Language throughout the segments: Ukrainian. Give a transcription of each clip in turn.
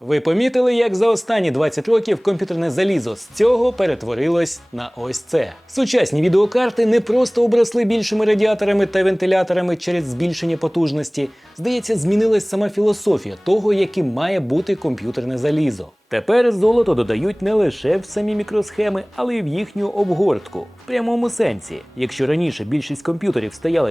Ви помітили, як за останні 20 років комп'ютерне залізо з цього перетворилось на ось це. Сучасні відеокарти не просто обросли більшими радіаторами та вентиляторами через збільшення потужності. Здається, змінилась сама філософія того, яким має бути комп'ютерне залізо. Тепер золото додають не лише в самі мікросхеми, але й в їхню обгортку. В прямому сенсі. Якщо раніше більшість комп'ютерів стояла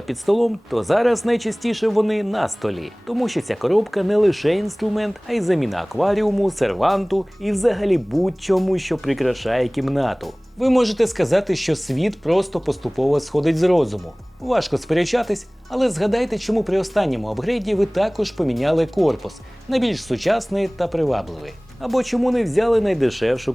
під столом, то зараз найчастіше вони на столі. Тому що ця коробка не лише інструмент, а й заміна акваріуму, серванту і взагалі будь-чому, що прикрашає кімнату. Ви можете сказати, що світ просто поступово сходить з розуму. Важко сперечатись, але згадайте, чому при останньому апгрейді ви також поміняли корпус на більш сучасний та привабливий. Або чому не взяли найдешевшу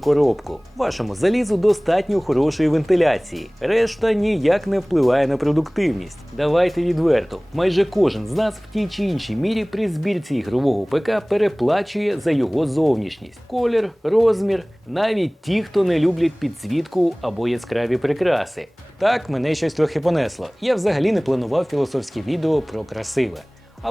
коробку? Вашому залізу достатньо хорошої вентиляції. Решта ніяк не впливає на продуктивність. Давайте відверто. Майже кожен з нас в тій чи іншій мірі при збірці ігрового ПК переплачує за його зовнішність, колір, розмір, навіть ті, хто не люблять підсвітку або яскраві прикраси. Так, мене щось трохи понесло. Я взагалі не планував філософське відео про красиве а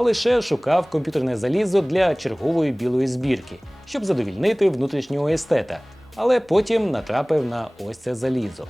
лише шукав комп'ютерне залізо для чергової білої збірки, щоб задовільнити внутрішнього естета, але потім натрапив на ось це залізо.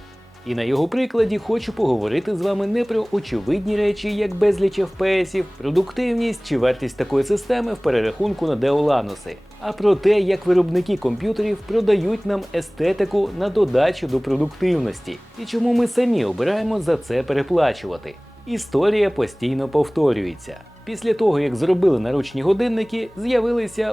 І на його прикладі хочу поговорити з вами не про очевидні речі, як безліч FPS, продуктивність чи вартість такої системи в перерахунку на деолануси, а про те, як виробники комп'ютерів продають нам естетику на додачу до продуктивності, і чому ми самі обираємо за це переплачувати. Історія постійно повторюється. Після того, як зробили наручні годинники, з'явилися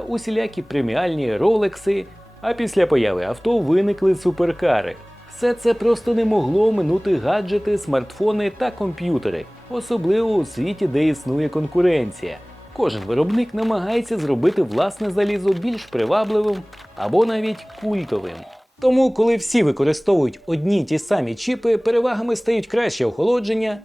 усілякі преміальні ролекси, а після появи авто виникли суперкари. Все це просто не могло минути гаджети, смартфони та комп'ютери, особливо у світі, де існує конкуренція. Кожен виробник намагається зробити власне залізо більш привабливим або навіть культовим. Тому, коли всі використовують одні ті самі чіпи, перевагами стають краще охолодження,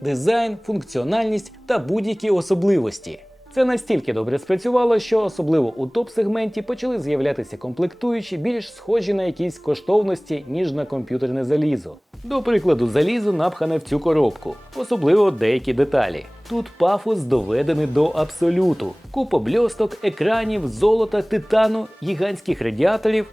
дизайн, функціональність та будь-які особливості. Це настільки добре спрацювало, що особливо у топ-сегменті почали з'являтися комплектуючі більш схожі на якісь коштовності, ніж на комп'ютерне залізо. До прикладу, залізо напхане в цю коробку, особливо деякі деталі. Тут пафос доведений до абсолюту. Купа бльосток, екранів, золота, титану, гігантських радіаторів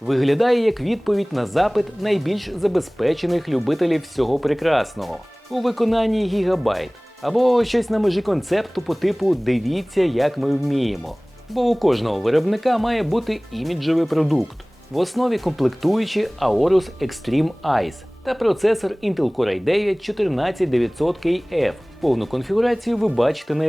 виглядає як відповідь на запит найбільш забезпечених любителів всього прекрасного у виконанні гігабайт. Або щось на межі концепту по типу Дивіться, як ми вміємо. Бо у кожного виробника має бути іміджевий продукт. В основі комплектуючі Aorus Extreme Ice та процесор Intel Core i9 14900KF. Повну конфігурацію ви бачите на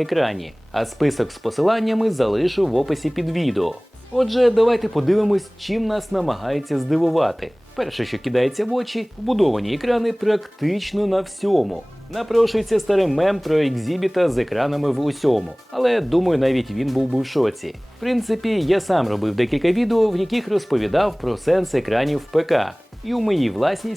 екрані, а список з посиланнями залишу в описі під відео. Отже, давайте подивимось, чим нас намагається здивувати. Перше, що кидається в очі, вбудовані екрани практично на всьому. Напрошується старий мем про екзібіта з екранами в усьому, але думаю, навіть він був би в шоці. В принципі, я сам робив декілька відео, в яких розповідав про сенс екранів в ПК. І у моїй власній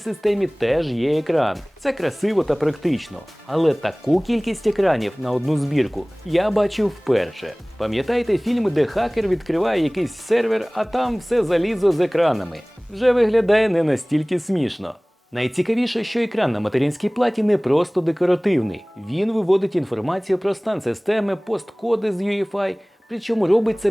системі теж є екран. Це красиво та практично. Але таку кількість екранів на одну збірку я бачив вперше. Пам'ятаєте фільми, де хакер відкриває якийсь сервер, а там все залізо з екранами. Вже виглядає не настільки смішно. Найцікавіше, що екран на материнській платі не просто декоративний. Він виводить інформацію про стан системи, посткоди з UEFI, причому робить це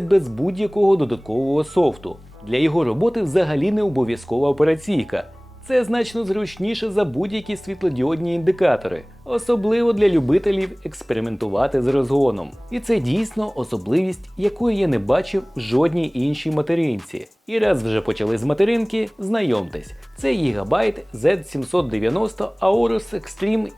без будь-якого додаткового софту. Для його роботи взагалі не обов'язкова операційка. Це значно зручніше за будь-які світлодіодні індикатори, особливо для любителів експериментувати з розгоном. І це дійсно особливість, якої я не бачив в жодній іншій материнці. І раз вже почали з материнки, знайомтесь, це Gigabyte Z790 Aorus Extreme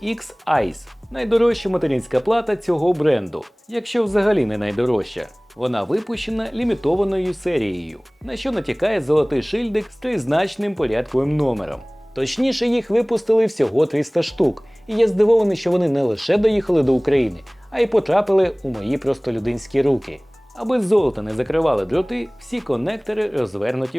X Ice. Найдорожча материнська плата цього бренду, якщо взагалі не найдорожча. Вона випущена лімітованою серією, на що натякає золотий шильдик з тризначним порядковим номером. Точніше, їх випустили всього 300 штук, і я здивований, що вони не лише доїхали до України, а й потрапили у мої простолюдинські руки. Аби золото не закривали дроти, всі конектори розвернуті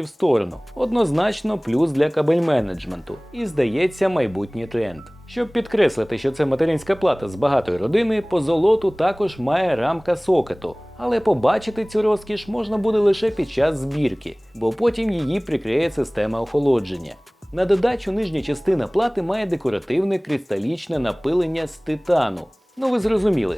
в сторону. Однозначно плюс для кабель менеджменту. І здається, майбутній тренд. Щоб підкреслити, що це материнська плата з багатої родини, по золоту також має рамка сокету. Але побачити цю розкіш можна буде лише під час збірки, бо потім її прикриє система охолодження. На додачу нижня частина плати має декоративне кристалічне напилення з титану. Ну ви зрозуміли,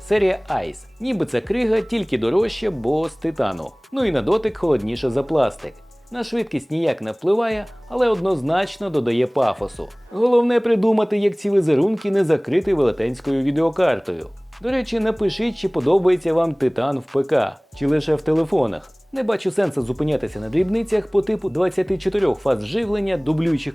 серія Ice. Ніби це крига, тільки дорожча, бо з титану. Ну і на дотик холодніше за пластик. На швидкість ніяк не впливає, але однозначно додає пафосу. Головне придумати, як ці візерунки не закрити велетенською відеокартою. До речі, напишіть, чи подобається вам титан в ПК, чи лише в телефонах. Не бачу сенсу зупинятися на дрібницях по типу 24 фаз живлення, дублюючих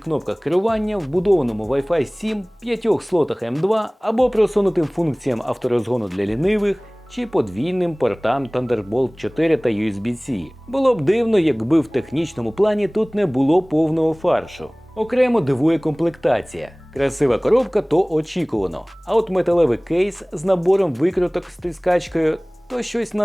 кнопках керування, вбудованому Wi-Fi 7, 5 слотах M2 або просунутим функціям авторозгону для лінивих. Чи подвійним портам Thunderbolt 4 та USB-C. Було б дивно, якби в технічному плані тут не було повного фаршу. Окремо дивує комплектація. Красива коробка то очікувано. А от металевий кейс з набором викруток з тискачкою то щось на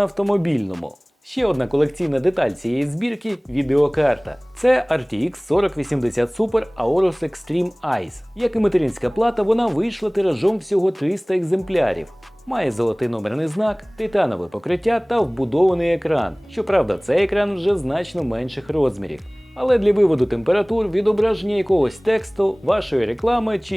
автомобільному. Ще одна колекційна деталь цієї збірки відеокарта. Це RTX 4080 Super Aorus Extreme Ice. Як і материнська плата, вона вийшла тиражом всього 300 екземплярів. Має золотий номерний знак, титанове покриття та вбудований екран. Щоправда, цей екран вже значно менших розмірів. Але для виводу температур відображення якогось тексту, вашої реклами чи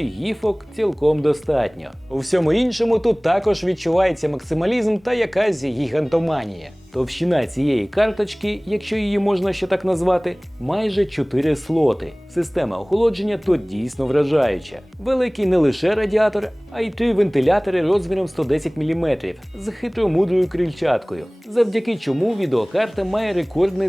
гіфок цілком достатньо. У всьому іншому тут також відчувається максималізм та якась гігантоманія. Товщина цієї карточки, якщо її можна ще так назвати, майже 4 слоти. Система охолодження тут дійсно вражаюча. Великий не лише радіатор, а й три вентилятори розміром 110 мм з хитромудрою крильчаткою, завдяки чому відеокарта має рекордний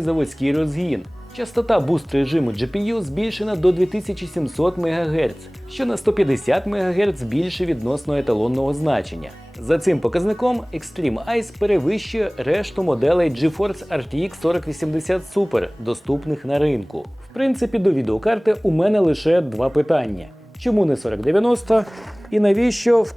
заводський розгін. Частота буст режиму GPU збільшена до 2700 МГц, що на 150 МГц більше відносно еталонного значення. За цим показником Extreme Ice перевищує решту моделей GeForce RTX 4080 Super, доступних на ринку. В принципі, до відеокарти у мене лише два питання: чому не 4090 і навіщо в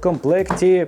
комплекті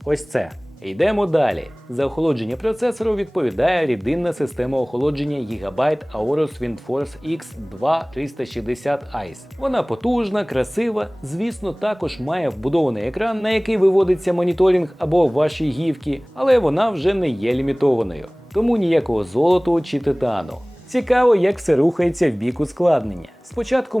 ось це? Йдемо далі. За охолодження процесору відповідає рідинна система охолодження Gigabyte Aorus WindForce X2 360 Ice. Вона потужна, красива, звісно, також має вбудований екран, на який виводиться моніторинг або ваші гівки, але вона вже не є лімітованою, тому ніякого золоту чи титану. Цікаво, як все рухається в бік ускладнення. Спочатку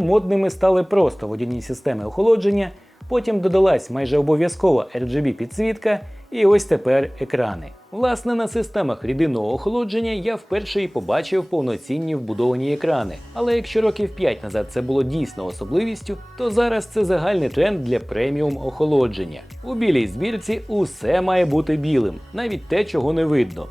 модними стали просто водяні системи охолодження, потім додалась майже обов'язкова RGB підсвітка. І ось тепер екрани. Власне, на системах рідинного охолодження я вперше і побачив повноцінні вбудовані екрани. Але якщо років 5 назад це було дійсно особливістю, то зараз це загальний тренд для преміум охолодження. У білій збірці усе має бути білим, навіть те, чого не видно.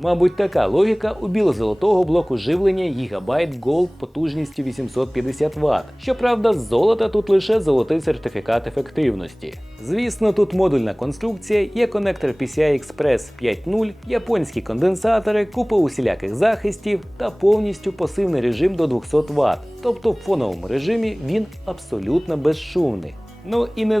Мабуть, така логіка у біло-золотого блоку живлення Gigabyte Gold потужністю 850 Вт. Щоправда, з золота тут лише золотий сертифікат ефективності. Звісно, тут модульна конструкція, є конектор PCI Express 5.0, японські конденсатори, купа усіляких захистів та повністю пасивний режим до 200 Вт. Тобто в фоновому режимі він абсолютно безшумний. Ну і не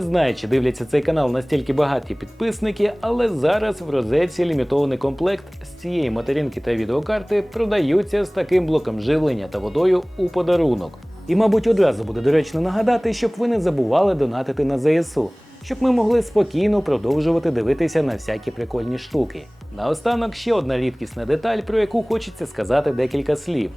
знаю, чи дивляться цей канал настільки багаті підписники, але зараз в розетці лімітований комплект з цієї материнки та відеокарти продаються з таким блоком живлення та водою у подарунок. І, мабуть, одразу буде доречно нагадати, щоб ви не забували донатити на ЗСУ, щоб ми могли спокійно продовжувати дивитися на всякі прикольні штуки. Наостанок ще одна рідкісна деталь, про яку хочеться сказати декілька слів.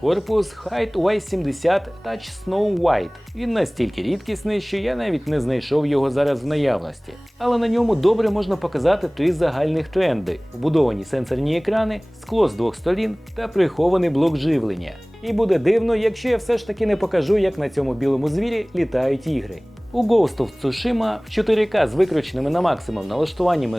Корпус Height Y70 Touch Snow White. Він настільки рідкісний, що я навіть не знайшов його зараз в наявності. Але на ньому добре можна показати три загальних тренди: вбудовані сенсорні екрани, скло з двох сторін та прихований блок живлення. І буде дивно, якщо я все ж таки не покажу, як на цьому білому звірі літають ігри. У Ghost of Tsushima в 4К з викрученими на максимум налаштуваннями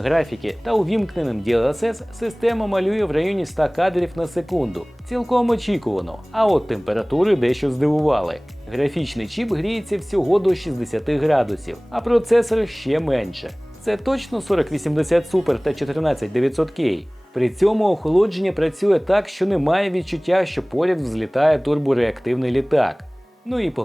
графіки та увімкненим DLSS система малює в районі 100 кадрів на секунду. Цілком очікувано. А от температури дещо здивували. Графічний чіп гріється всього до 60 градусів, а процесор ще менше. Це точно 4080 Super та 14900K. При цьому охолодження працює так, що немає відчуття, що поряд взлітає турбореактивний літак. Ну і по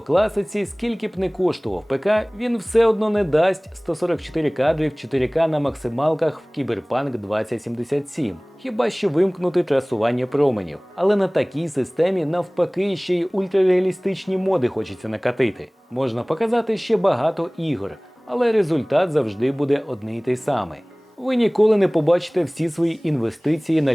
класиці, скільки б не коштував ПК, він все одно не дасть 144 кадри в 4К на максималках в Cyberpunk 2077, хіба що вимкнути трасування променів. Але на такій системі навпаки ще й ультрареалістичні моди хочеться накатити. Можна показати ще багато ігор, але результат завжди буде одний й той самий. Ви ніколи не побачите всі свої інвестиції на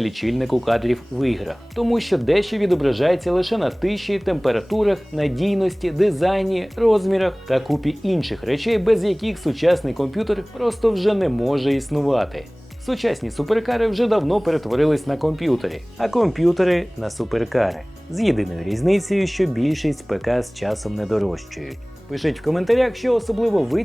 лічильнику кадрів в іграх, тому що дещо відображається лише на тиші, температурах, надійності, дизайні, розмірах та купі інших речей, без яких сучасний комп'ютер просто вже не може існувати. Сучасні суперкари вже давно перетворились на комп'ютери, а комп'ютери на суперкари. З єдиною різницею, що більшість ПК з часом не дорожчають. Пишіть в коментарях, що особливо ви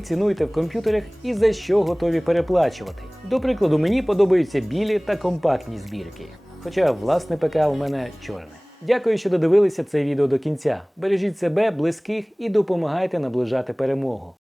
цінуєте в комп'ютерах і за що готові переплачувати. До прикладу, мені подобаються білі та компактні збірки. Хоча власне ПК у мене чорне. Дякую, що додивилися це відео до кінця. Бережіть себе, близьких і допомагайте наближати перемогу.